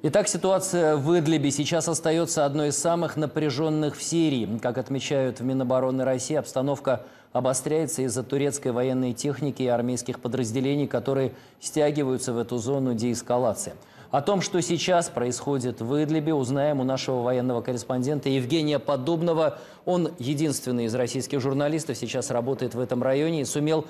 Итак, ситуация в Идлибе сейчас остается одной из самых напряженных в Сирии. Как отмечают в Минобороны России, обстановка обостряется из-за турецкой военной техники и армейских подразделений, которые стягиваются в эту зону деэскалации. О том, что сейчас происходит в Идлибе, узнаем у нашего военного корреспондента Евгения Подобного. Он единственный из российских журналистов, сейчас работает в этом районе и сумел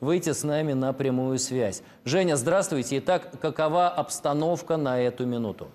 выйти с нами на прямую связь. Женя, здравствуйте. Итак, какова обстановка на эту минуту?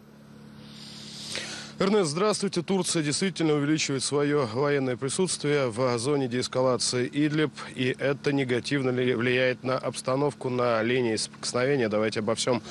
Эрнест, здравствуйте. Турция действительно увеличивает свое военное присутствие в зоне деэскалации Идлиб, и это негативно влияет на обстановку на линии соприкосновения. Давайте обо всем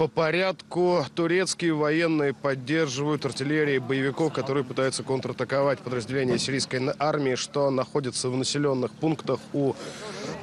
по порядку. Турецкие военные поддерживают артиллерии боевиков, которые пытаются контратаковать подразделения сирийской армии, что находится в населенных пунктах у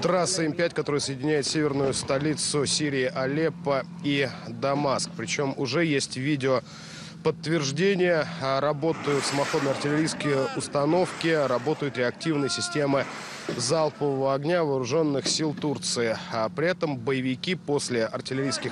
трассы М5, которая соединяет северную столицу Сирии Алеппо и Дамаск. Причем уже есть видео подтверждение. А, работают самоходные артиллерийские установки, работают реактивные системы залпового огня вооруженных сил Турции. А при этом боевики после артиллерийских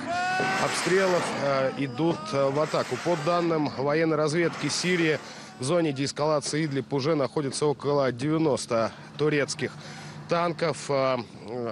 обстрелов а, идут в атаку. По данным военной разведки Сирии, в зоне деэскалации Идлиб уже находится около 90 турецких танков, э,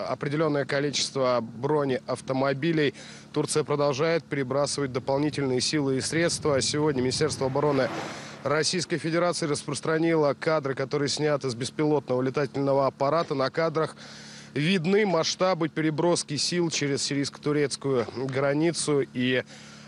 определенное количество бронеавтомобилей. Турция продолжает перебрасывать дополнительные силы и средства. Сегодня Министерство обороны Российской Федерации распространило кадры, которые сняты с беспилотного летательного аппарата. На кадрах видны масштабы переброски сил через сирийско-турецкую границу и,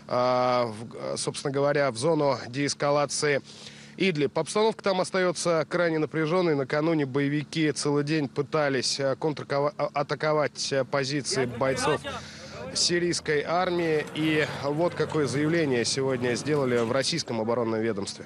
э, собственно говоря, в зону деэскалации Идлиб. Обстановка там остается крайне напряженной. Накануне боевики целый день пытались э, контратаковать э, позиции бойцов сирийской армии. И вот какое заявление сегодня сделали в российском оборонном ведомстве.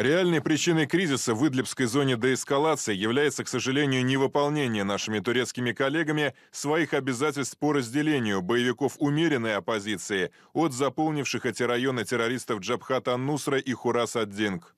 Реальной причиной кризиса в Идлибской зоне деэскалации является, к сожалению, невыполнение нашими турецкими коллегами своих обязательств по разделению боевиков умеренной оппозиции от заполнивших эти районы террористов Джабхат Ан-Нусра и Хурас ад-Динг.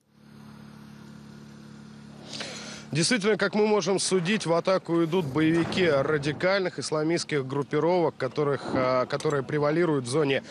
Действительно, как мы можем судить, в атаку идут боевики радикальных исламистских группировок, которых, а, которые превалируют в зоне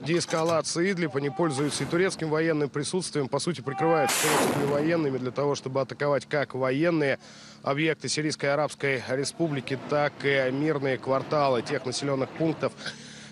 деэскалации Идлиб. Они пользуются и турецким военным присутствием, по сути, прикрываются турецкими военными для того, чтобы атаковать как военные объекты Сирийской Арабской Республики, так и мирные кварталы тех населенных пунктов,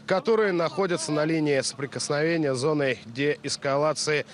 которые находятся на линии соприкосновения с зоной деэскалации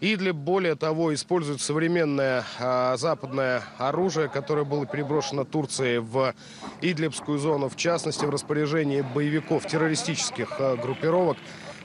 Идлиб, более того, использует современное а, западное оружие, которое было переброшено Турцией в Идлибскую зону, в частности, в распоряжении боевиков террористических а, группировок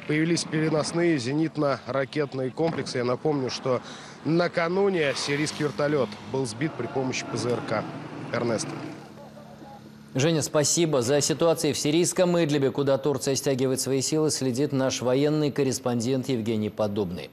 появились переносные зенитно-ракетные комплексы. Я напомню, что накануне сирийский вертолет был сбит при помощи ПЗРК. Эрнест. Женя, спасибо. За ситуацией в сирийском Идлибе, куда Турция стягивает свои силы, следит наш военный корреспондент Евгений Подобный.